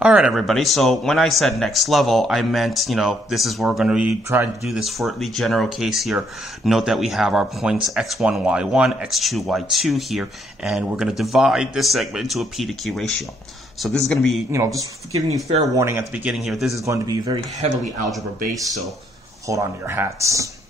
All right, everybody. So when I said next level, I meant, you know, this is where we're going to be trying to do this for the general case here. Note that we have our points x1, y1, x2, y2 here, and we're going to divide this segment into a p to q ratio. So this is going to be, you know, just giving you fair warning at the beginning here. This is going to be very heavily algebra based, so hold on to your hats.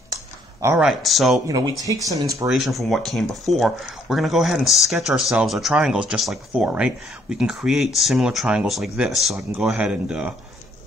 All right, so, you know, we take some inspiration from what came before. We're going to go ahead and sketch ourselves our triangles just like before, right? We can create similar triangles like this. So I can go ahead and uh,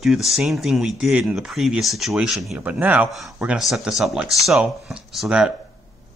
do the same thing we did in the previous situation here. But now we're going to set this up like so, so that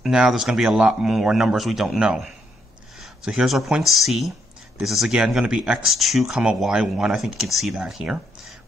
now there's going to be a lot more numbers we don't know. So here's our point C. This is again going to be x2 comma y1. I think you can see that here.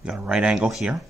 We got a right angle here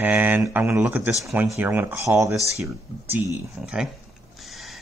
and I'm going to look at this point here. I'm going to call this here D, okay?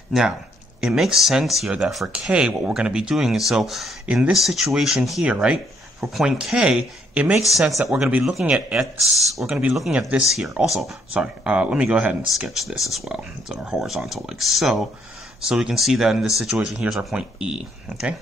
Now, it makes sense here that for K, what we're going to be doing is, so in this situation here, right, for point K, it makes sense that we're going to be looking at X, we're going to be looking at this here. Also, sorry, uh, let me go ahead and sketch this as well. It's our horizontal, like so. So we can see that in this situation, here's our point E, okay?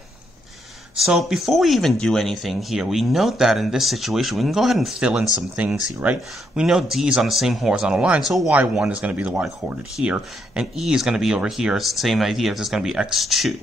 So before we even do anything here, we note that in this situation, we can go ahead and fill in some things here, right? We know D is on the same horizontal line, so Y1 is going to be the Y coordinate here, and E is going to be over here. It's the same idea, it's just going to be X2.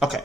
Okay,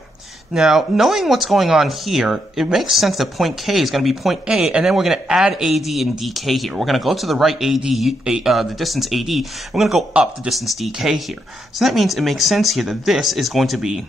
now knowing what's going on here, it makes sense that point K is going to be point A, and then we're going to add AD and DK here. We're going to go to the right AD, uh, the distance AD, we're going to go up the distance DK here. So that means it makes sense here that this is going to be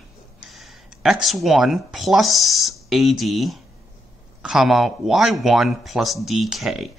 x1 plus AD, comma, y1 plus dk.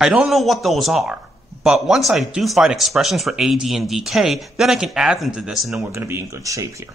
I don't know what those are, but once I do find expressions for AD and dk, then I can add them to this and then we're going to be in good shape here.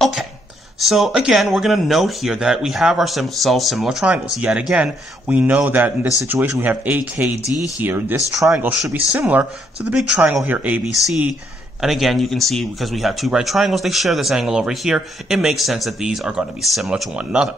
Okay, so again, we're going to note here that we have ourselves similar triangles. Yet again, we know that in this situation we have AKD here. This triangle should be similar to the big triangle here, ABC, and again, you can see because we have two right triangles, they share this angle over here. It makes sense that these are going to be similar to one another.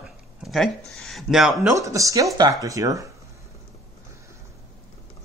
Okay? Now, note that the scale factor here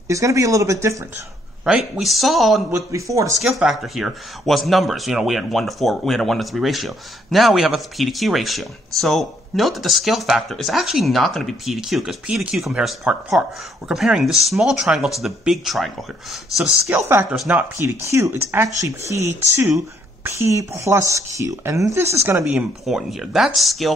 is going to be a little bit different right? We saw with before the scale factor here was numbers. You know, we had one to four, we had a one to three ratio. Now we have a P to Q ratio. So note that the scale factor is actually not going to be P to Q because P to Q compares part to part. We're comparing this small triangle to the big triangle here. So the scale factor is not P to Q, it's actually P to P plus Q. And this is going to be important here. That scale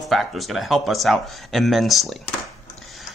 factor is going to help us out immensely.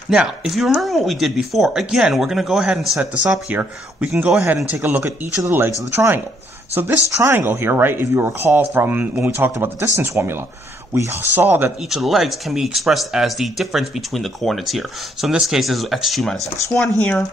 Now, if you remember what we did before, again, we're going to go ahead and set this up here. We can go ahead and take a look at each of the legs of the triangle. So this triangle here, right, if you recall from when we talked about the distance formula, we saw that each of the legs can be expressed as the difference between the coordinates here. So in this case, this is x2 minus x1 here,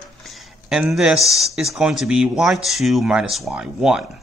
and this is going to be y2 minus y1.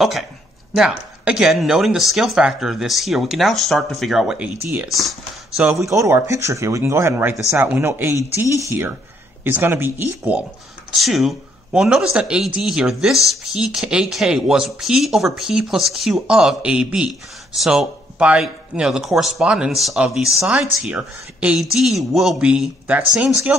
Okay, now, again, noting the scale factor of this here, we can now start to figure out what AD is. So if we go to our picture here, we can go ahead and write this out. We know AD here is going to be equal to, well, notice that AD here, this PAK was P over P plus Q of AB. So by you know the correspondence of these sides here, AD will be that same scale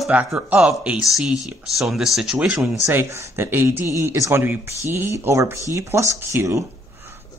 factor of AC here. So in this situation, we can say that AD is going to be P over P plus Q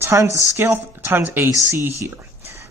times the scale times AC here.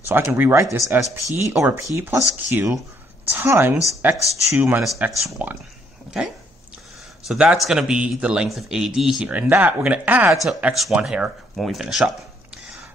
So I can rewrite this as P over P plus Q times x2 minus x1. Okay? So that's going to be the length of AD here. And that we're going to add to x1 here when we finish up.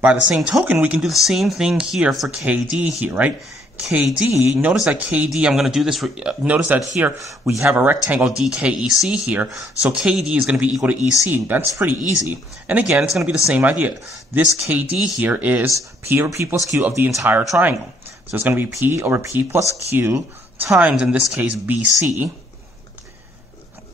By the same token, we can do the same thing here for KD here, right? KD, notice that KD, I'm going to do this, uh, notice that here we have a rectangle DKEC here, so KD is going to be equal to EC. That's pretty easy. And again, it's going to be the same idea. This KD here is P over P plus Q of the entire triangle. So it's going to be P over P plus Q times, in this case, BC,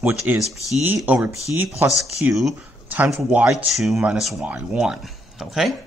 which is P over P plus Q times Y2 minus Y1. Okay?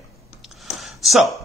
So,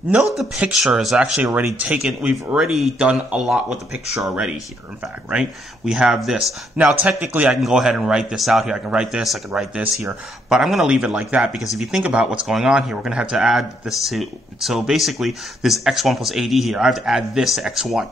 Note the picture is actually already taken. We've already done a lot with the picture already here, in fact, right? We have this. Now, technically, I can go ahead and write this out here. I can write this, I can write this here, but I'm going to leave it like that because if you think about what's going on here, we're going to have to add this to, so basically, this x1 plus AD here, I have to add this to x1.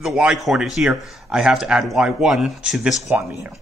The y coordinate here, I have to add y1 to this quantity here.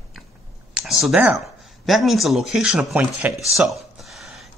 So now, that means the location of point K. So,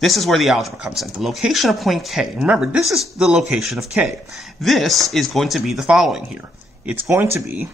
this is where the algebra comes in. The location of point K. Remember, this is the location of K. This is going to be the following here. It's going to be,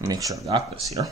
make sure I got this here.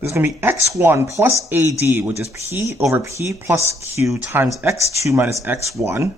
There's going to be x1 plus AD, which is P over P plus Q times x2 minus x1,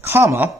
comma,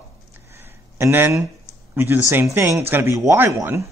and then we do the same thing. It's going to be y1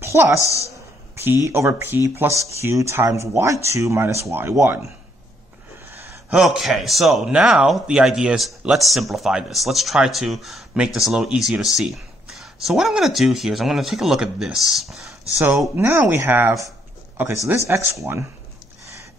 plus P over P plus Q times y2 minus y1. Okay, so now the idea is let's simplify this. Let's try to make this a little easier to see. So what I'm going to do here is I'm going to take a look at this. So now we have, okay, so this x1.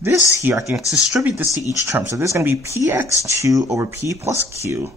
This here, I can distribute this to each term. So this is going to be px2 over p plus q.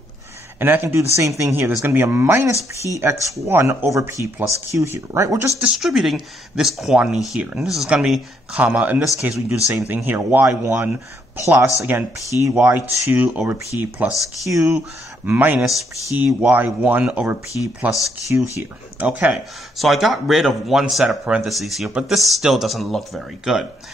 And I can do the same thing here. There's going to be a minus px1 over p plus q here, right? We're just distributing this quantity here. And this is going to be comma. In this case, we do the same thing here. y1 plus, again, py2 over p plus q minus py1 over p plus q here. Okay, so I got rid of one set of parentheses here, but this still doesn't look very good.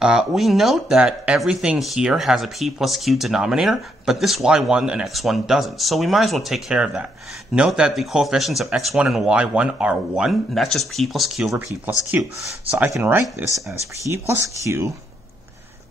Uh, we note that everything here has a p plus q denominator, but this y1 and x1 doesn't. So we might as well take care of that. Note that the coefficients of x1 and y1 are 1, and that's just p plus q over p plus q. So I can write this as p plus q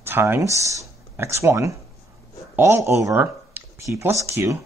times x1 all over p plus q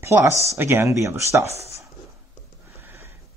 plus, again, the other stuff.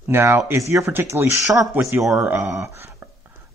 Now, if you're particularly sharp with your uh,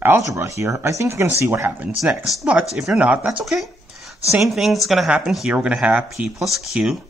algebra here, I think you're going to see what happens next. But if you're not, that's okay. Same thing's going to happen here. We're going to have p plus q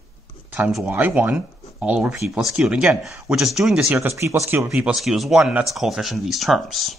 times y1 all over p plus q. And again, we're just doing this here because p plus q over p plus q is 1, and that's the coefficient of these terms.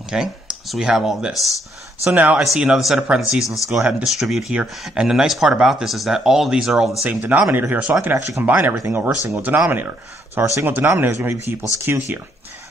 Okay, so we have all this. So now I see another set of parentheses. Let's go ahead and distribute here. And the nice part about this is that all of these are all the same denominator here, so I can actually combine everything over a single denominator. So our single denominator is going to be p equals q here.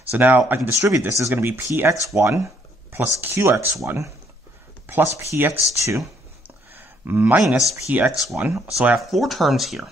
So now I can distribute this. This is going to be px1 plus qx1 plus px2 minus px1. So I have four terms here,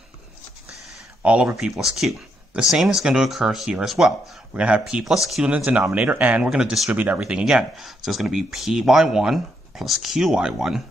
all over p plus q. The same is going to occur here as well. We're going to have p plus q in the denominator, and we're going to distribute everything again. So it's going to be py1 plus qy1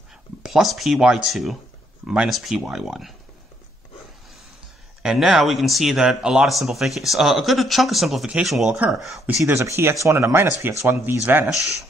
plus py2 minus py1. And now we can see that a lot of simplification, a good chunk of simplification will occur. We see there's a px1 and a minus px1, these vanish.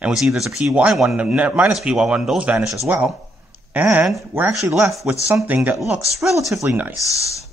And we see there's a py1 and a minus py1, those vanish as well. And we're actually left with something that looks relatively nice.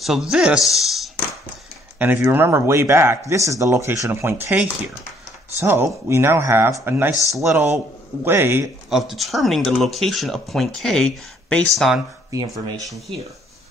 So this, and if you remember way back, this is the location of point K here. So we now have a nice little way of determining the location of point K based on the information here.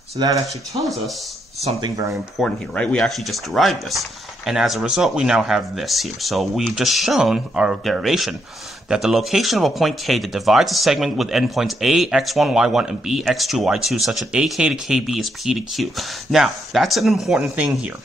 So that actually tells us something very important here, right? We actually just derived this. And as a result, we now have this here. So we've just shown our derivation that the location of a point K that divides a segment with endpoints A, X1, Y1, and B, X2, Y2, such that AK to KB is P to Q. Now, that's an important thing here.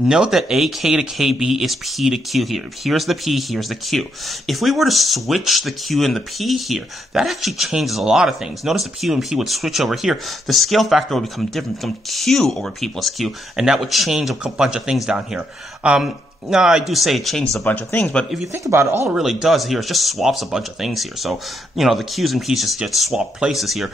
Note that AK to KB is P to Q here. Here's the P, here's the Q. If we were to switch the Q and the P here, that actually changes a lot of things. Notice the Q and P would switch over here. The scale factor would become different, become Q over P plus Q, and that would change a bunch of things down here. Um, now, I do say it changes a bunch of things, but if you think about it, all it really does here is just swaps a bunch of things here. So, you know, the Q's and P's just get swapped places here.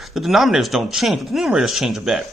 The denominators don't change, but the numerators change a bit.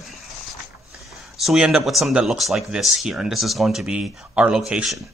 So we end up with something that looks like this here, and this is going to be our location.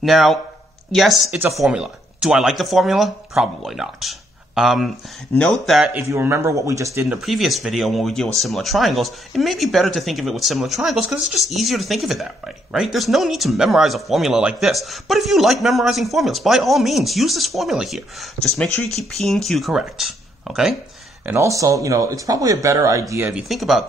Now, yes, it's a formula. Do I like the formula? Probably not. Um, note that if you remember what we just did in the previous video when we deal with similar triangles, it may be better to think of it with similar triangles because it's just easier to think of it that way, right? There's no need to memorize a formula like this. But if you like memorizing formulas, by all means, use this formula here. Just make sure you keep P and Q correct, okay? And also, you know, it's probably a better idea if you think about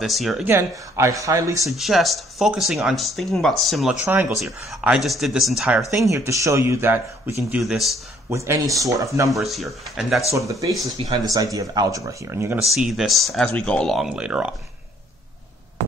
this here. Again, I highly suggest focusing on just thinking about similar triangles here. I just did this entire thing here to show you that we can do this with any sort of numbers here. And that's sort of the basis behind this idea of algebra here. And you're going to see this as we go along later on.